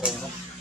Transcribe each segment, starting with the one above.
哦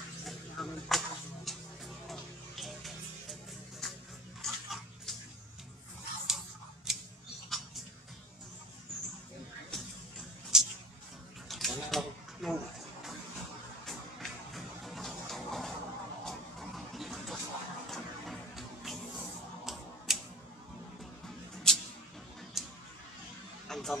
cơm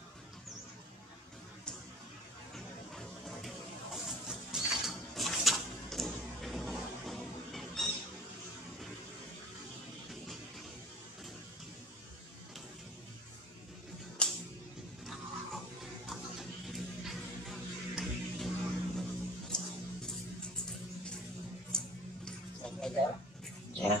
dạ.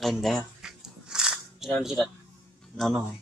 Lên đây cho nên chỉ là nó nói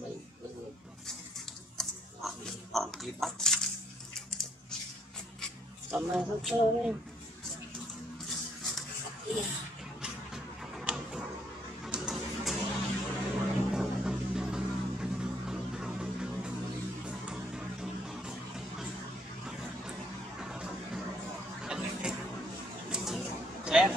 mình mình bạn bạn.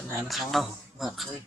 จะนานครั้งเราเมื่อเคย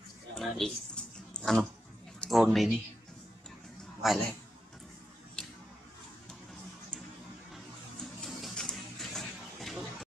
นานอีกอันโดนไปนี่ไหวเลย